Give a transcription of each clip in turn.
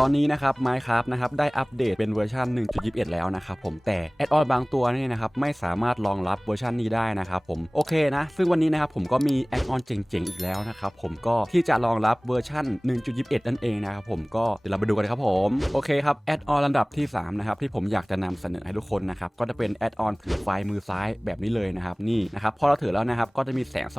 ตอนนี้นะครับ Minecraft นะครับได้อัปเดตเป็นเวอร์ชัน1.21 แล้วนะครับผมแต่แอดออนบางตัวนี่นะครับไม่สามารถรองรับเวอร์ชันนี้ได้นะครับผมโอเคนะ ซึ่งวันนี้นะครับผมก็มีแอดออนเจ๋งๆอีกแล้วนะครับผมก็ที่จะรองรับเวอร์ชัน1.21 นั่นเองนะครับผมก็เดี๋ยวเราไปดูกันครับผมโอเคครับแอดออนลำดับที่3นะครับที่ผมอยากจะนำเสนอให้ทุกคนนะครับก็จะเป็นแอดออนถือไฟมือซ้ายแบบนี้เลยนะครับนี่นะครับพอเราถือแล้วนะครับก็จะมีแสงส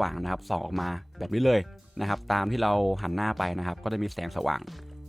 ว่างนะครับส่องออกมาแบบนี้เลยนะครับตามที่เราหันหน้าไปนะครับก็จะมีแสงสว่าง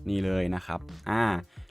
นี่เลยนะครับ อ่า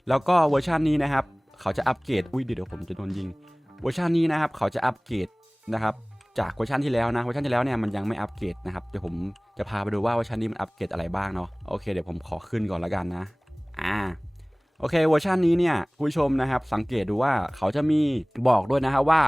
แล้วก็เวอร์ชันนี้นะครับ เขาจะอัปเกรด อุ้ยเดี๋ยวผมจะโดนยิง เวอร์ชันนี้นะครับ เขาจะอัปเกรดนะครับจากเวอร์ชันที่แล้วนะเวอร์ชันที่แล้วเนี่ยมันยังไม่อัปเกรดนะครับ เดี๋ยวผมจะพาไปดูว่าเวอร์ชันนี้มันอัปเกรดอะไรบ้างเนาะ โอเคเดี๋ยวผมขอขึ้นก่อนละกันนะ อ่า โอเคเวอร์ชันนี้เนี่ยผู้ชมนะครับ สังเกตดูว่าเขาจะมีบอกด้วยนะครับว่า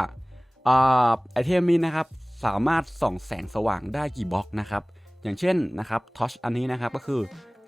อ่าไอเทมนี้นะครับสามารถส่องแสงสว่างได้กี่บล็อกนะครับ อย่างเช่นนะครับทอชอันนี้นะครับก็คือ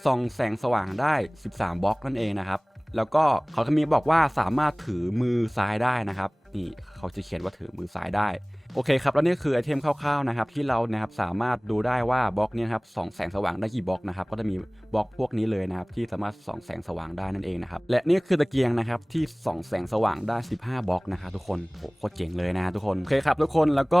ส่องแสงสว่างได้ 13 บล็อกนั่นเองนะครับ แล้วก็เขาจะมีบอกว่าสามารถถือมือซ้ายได้นะครับ นี่เขาจะเขียนว่าถือมือซ้ายได้ โอเคครับแล้วนี่คือไอเทมคร่าวๆนะครับที่เรานะครับสามารถดูได้ว่าบล็อกนี้นะครับสองแสงสว่างได้กี่บล็อกนะครับก็จะมีบล็อกพวกนี้เลยนะครับที่สามารถส่องแสงสว่างได้นั่นเองนะครับและนี่คือตะเกียงนะครับที่ส่องแสงสว่างได้ 15 บล็อกนะครับทุกคนโหโคตรเจ๋งเลยนะทุกคนโอเคครับทุกคนแล้วก็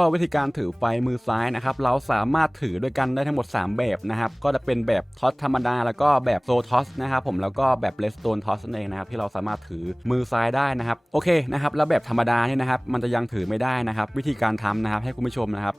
วิธีการถือไฟมือซ้ายนะครับเราสามารถถือด้วยกันได้ทั้งหมด 3 แบบนะครับก็จะเป็นแบบทอสธรรมดา แล้วก็แบบโซทอสนะครับผมแล้วก็แบบเลสโตนทอสนั่นเองนะครับที่เราสามารถถือมือซ้ายได้นะครับโอเคนะครับแล้วแบบธรรมดาเนี่ยนะครับมันจะยังถือไม่ได้นะครับวิธีการทำนะครับ ให้คุณผู้ชมนะครับ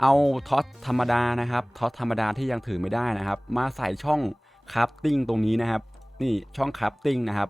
เอาท็อตธรรมดานะครับท็อตธรรมดาที่ยังถือไม่ได้นะครับ มาใส่ช่องคราฟติ้งตรงนี้นะครับ นี่ช่องคราฟติ้งนะครับ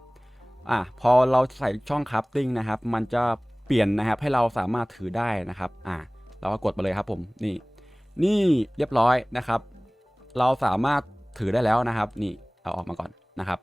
อะพอเราใส่ช่องคราฟติ้งนะครับ มันจะเปลี่ยนนะครับให้เราสามารถถือได้นะครับอะเราก็กดมาเลยครับผมนี่ นี่เรียบร้อยนะครับ เราสามารถถือได้แล้วนะครับ นี่เอาออกมาก่อนนะครับ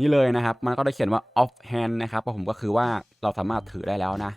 นี่เลยนะครับ มันก็ได้เขียนว่า off hand นะครับผมก็คือว่าเราสามารถถือได้แล้วนะ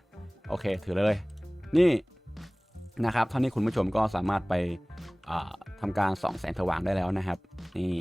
โอเค ถือเลย นี่ นะครับเท่านี้คุณผู้ชมก็สามารถไปอ่าทำการส่องแสงสว่างได้แล้วนะครับนี่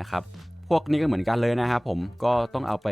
นะครับ พวกนี้ก็เหมือนกันเลยนะครับ ผมก็ต้องเอาไป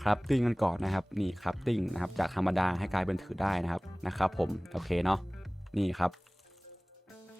คราฟติ้งกันก่อนนะครับนี่คราฟติ้งนะครับจากธรรมดาให้กลายเป็นถือได้นะครับนะครับ ผมโอเคเนาะนี่ครับ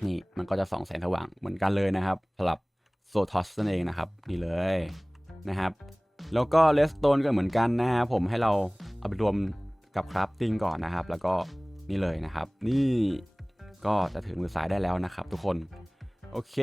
นี่มันก็จะส่องแสงสว่างเหมือนกันเลยนะครับสำหรับโซทอสนั่นเองนะครับ นี่เลยนะครับ แล้วก็เลสโตนก็เหมือนกันนะครับผมให้เราเอาไปรวมกับคราฟติ้งก่อนนะครับ แล้วก็นี่เลยนะครับ นี่ ก็จะถึงมือซ้ายได้แล้วนะครับทุกคน โอเค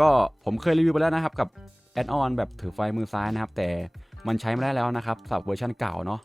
ก็ผมเคยรีวิวไปแล้วนะครับกับแอดออนแบบถือไฟมือซ้ายนะครับ แต่มันใช้ไม่ได้แล้วนะครับสำหรับเวอร์ชันเก่าเนาะ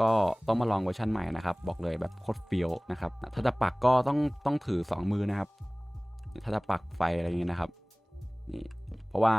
ก็ต้องมาลองเวอร์ชันใหม่นะครับ บอกเลยแบบโคตรเฟียวนะครับ ถ้าจะปักก็ต้องต้องถือ 2 มือนะครับ ถ้าจะปักไฟอะไรอย่างเงี้ยนะครับนี่เพราะว่า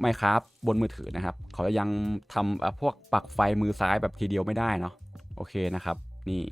ไม่ครับบนมือถือนะครับ เขายังทำพวกปักไฟมือซ้ายแบบทีเดียวไม่ได้เนาะโอเคนะครับ นี่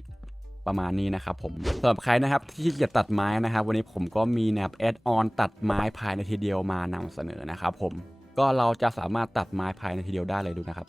ประมาณนี้นะครับผมสำหรับใครนะครับที่จะตัดไม้นะครับ วันนี้ผมก็มีแนบแอดออนตัดไม้ภายในทีเดียวมานำเสนอนะครับผมก็เราจะสามารถตัดไม้ภายในทีเดียวได้เลยดูนะครับ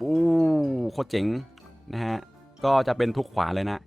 อู้โคตรเจ๋งนะฮะก็จะเป็นทุกขวานเลยนะ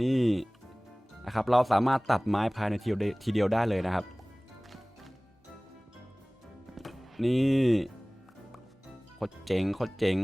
นี่นะครับเราสามารถตัดไม้ภายในทีเดียวทีเดียวได้เลยนะครับ นี่โคตรเจ๋งโคตรเจ๋ง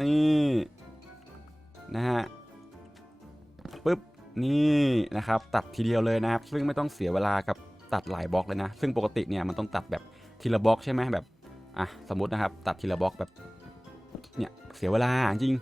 นี่ นะฮะปึ๊บนี่นะครับตัดทีเดียวเลยนะครับ ซึ่งไม่ต้องเสียเวลากับตัดหลายบล็อกเลยนะ ซึ่งปกติเนี่ยมันต้องตัดแบบทีละบล็อกใช่ไหมแบบอะสมมตินะครับ ตัดทีละบล็อกแบบเนี่ยเสียเวลาจริง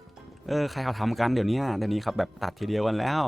เออใครเขาทำกันเดี๋ยวนี้เดี๋ยวนี้ครับแบบตัดทีเดียวกันแล้ว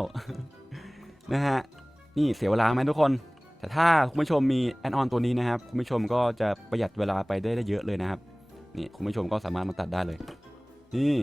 นะฮะนี่เสียเวลาไหมทุกคน แต่ถ้าคุณผู้ชมมีแอนออนตัวนี้นะครับ คุณผู้ชมก็จะประหยัดเวลาไปได้ได้เยอะเลยนะครับนี่คุณผู้ชมก็สามารถมาตัดได้เลย นี่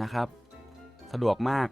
นะครับ สะดวกมาก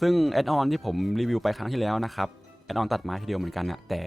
ซึ่งแอดออนที่ผมรีวิวไปครั้งที่แล้วนะครับแอดออนตัดไม้ทีเดียวเหมือนกันอะแต่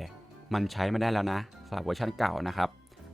มันใช้ไม่ได้แล้วนะสำหรับเวอร์ชันเก่านะครับ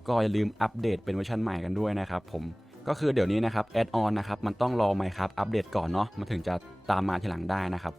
ก็อย่าลืมอัปเดตเป็นเวอร์ชันใหม่กันด้วยนะครับผมก็คือเดี๋ยวนี้นะครับแอดออนนะครับมันต้องรอไหมครับอัปเดตก่อนเนาะมันถึงจะตามมาทีหลังได้นะครับ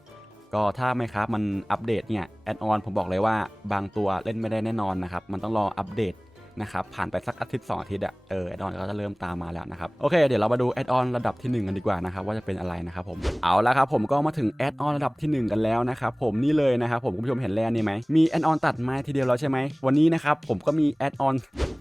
ก็ถ้าไม่ครับมันอัปเดตเนี่ยแอดออนผมบอกเลยว่าบางตัวเล่นไม่ได้แน่นอนนะครับ มันต้องรออัปเดต นะครับผ่านไปสักอาทิตย์สองอาทิตย์อะเออแอดออนก็จะเริ่มตามมาแล้วนะครับโอเคเดี๋ยวเรามาดูแอดออนระดับที่ 1 กันดีกว่านะครับว่าจะเป็นอะไรนะครับผมเอาละครับผมก็มาถึงแอดออนระดับที่ 1 กันแล้วนะครับผมนี่เลยนะครับผมคุณผู้ชมเห็นแร่นี่ไหมมีแอดออนตัดม้ทีเดียวแล้วใช่ไหมวันนี้นะครับผมก็มีแอดออน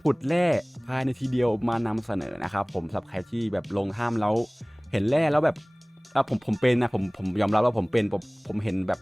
ขุดแร่ภายในทีเดียวมานำเสนอนะครับผมสำหรับใครที่แบบลงถ้ำแล้วเห็นแร่แล้วแบบอะผมผมเป็นนะผมผมยอมรับว่าผมเป็นผมผมเห็นแบบ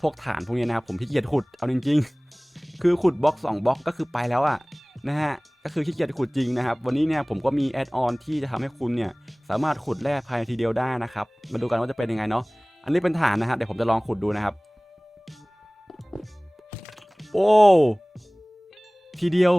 พวกฐานพวกนี้นะครับผมที่เกียจขุดเอาจริง ๆ คือขุดบล็อกสองบล็อกก็คือไปแล้วอะ่ะ นะฮะก็คือขี้เกียจขุดจริงนะครับ วันนี้เนี่ยผมก็มีแอดออนที่จะทำให้คุณเนี่ยสามารถขุดแร่ภายในทีเดียวได้นะครับ มาดูกันว่าจะเป็นยังไงเนาะอันนี้เป็นฐานนะฮะเดี๋ยวผมจะลองขุดดูนะครับ โอ้ทีเดียว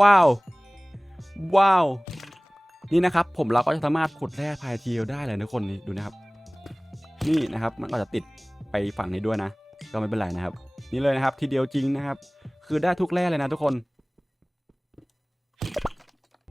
ว้าว ว้าว นี่นะครับ ผมเราก็จะสามารถขุดแร่ภายในทีเดียวได้เลยนะทุกคนนี่ดูนะครับ นี่นะครับมันก็จะติดไปฝั่งนี้ด้วยนะ ก็ไม่เป็นไรนะครับ นี่เลยนะครับ ทีเดียวจริงนะครับ คือได้ทุกแร่เลยนะทุกคน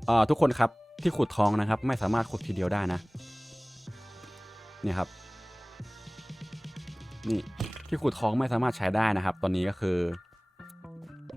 อ่อทุกคนครับที่ขุดทองนะครับ ไม่สามารถขุดทีเดียวได้นะเนี่ยครับ นี่ที่ขุดทองไม่สามารถใช้ได้นะครับ ตอนนี้ก็คือ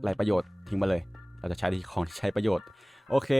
ไรประโยชน์ทิ้งไปเลย เราจะใช้ที่ของที่ใช้ประโยชน์ โอเค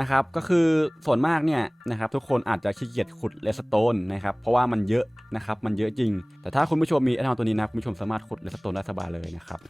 นะครับ ก็คือส่วนมากเนี่ยนะครับ ทุกคนอาจจะขี้เกียจขุดเลสโตนนะครับ เพราะว่ามันเยอะนะครับ มันเยอะจริง แต่ถ้าคุณผู้ชมมีแอดออนตัวนี้นะคุณผู้ชมสามารถขุดเลสโตนได้สบายเลยนะครับ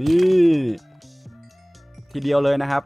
นี่ ทีเดียวเลยนะครับ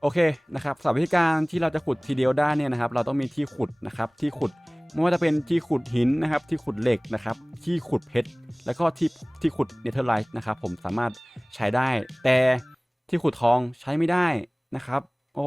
โอเคนะครับสำหรับวิธีการที่เราจะขุดทีเดียวได้เนี่ยนะครับ เราต้องมีที่ขุดนะครับที่ขุดไม่ว่าจะเป็นที่ขุดหินนะครับที่ขุดเหล็กนะครับที่ขุดเพชรแล้วก็ที่ที่ขุดเนเธอร์ไลท์นะครับผมสามารถใช้ได้ แต่ที่ขุดทองใช้ไม่ได้นะครับ โอ้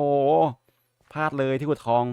พลาดเลยที่ขุดทอง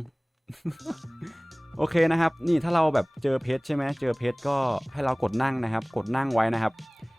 โอเคนะครับ นี่ถ้าเราแบบเจอเพชรใช่ไหมเจอเพชรก็ให้เรากดนั่งนะครับ กดนั่งไว้นะครับ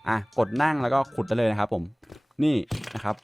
อะกดนั่งแล้วก็ขุดได้เลยนะครับ ผม นี่นะครับ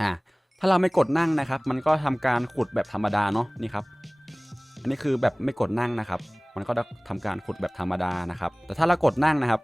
อะ ถ้าเราไม่กดนั่งนะครับ มันก็ทำการขุดแบบธรรมดาเนาะนี่ครับ อันนี้คือแบบไม่กดนั่งนะครับ มันก็จะทำการขุดแบบธรรมดานะครับ แต่ถ้าเรากดนั่งนะครับ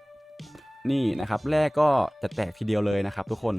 นี่นะครับแร่ก็จะแตกทีเดียวเลยนะครับ ทุกคน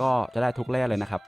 ก็จะได้ทุกแร่เลยนะครับ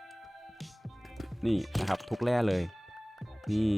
นี่นะครับทุกแร่เลย นี่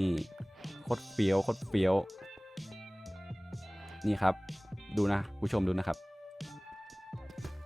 โคตรเฟี้ยวโคตรเฟี้ยว นี่ครับ ดูนะผู้ชมดูนะครับ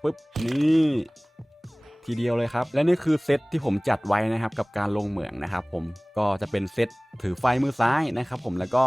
ปึ๊บนี่ ทีเดียวเลยครับ และนี่คือเซตที่ผมจัดไว้นะครับกับการลงเหมืองนะครับ ผมก็จะเป็นเซตถือไฟมือซ้ายนะครับ ผมแล้วก็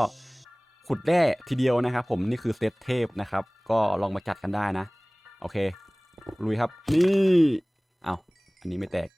ขุดแร่ทีเดียวนะครับ ผมนี่คือเซตเทพนะครับ ก็ลองมาจัดกันได้นะ โอเคลุยครับ นี่เอาอันนี้ไม่แตก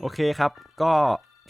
โอเคครับ ก็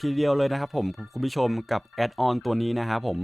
ทีเดียวเลยนะครับ ผมคุณผู้ชมกับแอดออนตัวนี้นะครับผม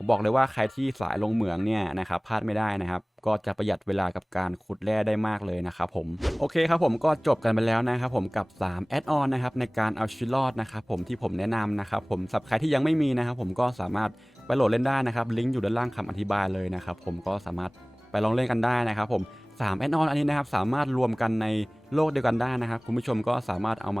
ผมบอกเลยว่าใครที่สายลงเหมืองเนี่ยนะครับพลาดไม่ได้นะครับก็จะประหยัดเวลากับการขุดแร่ได้มากเลยนะครับผมโอเคครับผมก็จบกันไปแล้วนะครับผมกับ 3 แอดออนนะครับในการเอาชีวิตรอดนะครับผมที่ผมแนะนำนะครับผมสำหรับใครที่ยังไม่มีนะครับผมก็สามารถไปโหลดเล่นได้นะครับลิงก์อยู่ด้านล่างคำอธิบายเลยนะครับผมก็สามารถไปลองเล่นกันได้นะครับผม 3แอดออนอันนี้นะครับสามารถรวมกันในโลกเดียวกันได้นะครับ คุณผู้ชมก็สามารถเอาม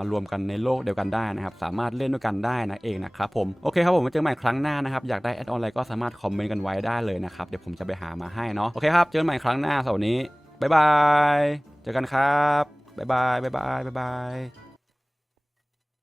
ารวมกันในโลกเดียวกันได้นะครับ สามารถเล่นด้วยกันได้นะเองนะครับผมโอเคครับผมมาเจอกันใหม่ครั้งหน้านะครับอยากได้แอดออนอะไรก็สามารถคอมเมนต์กันไว้ได้เลยนะครับเดี๋ยวผมจะไปหามาให้เนาะโอเคครับเจอกันใหม่ครั้งหน้าสวันนี้บ๊ายบายเจอกันครับบ๊ายบายบ๊ายบายบ๊ายบาย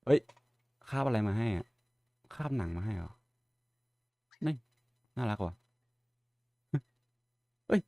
เฮ้ยคาบอะไรมาให้อะคาบหนังมาให้เหรอนี่น่ารักว่ะ เฮ้ย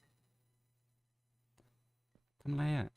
ทำไรอะ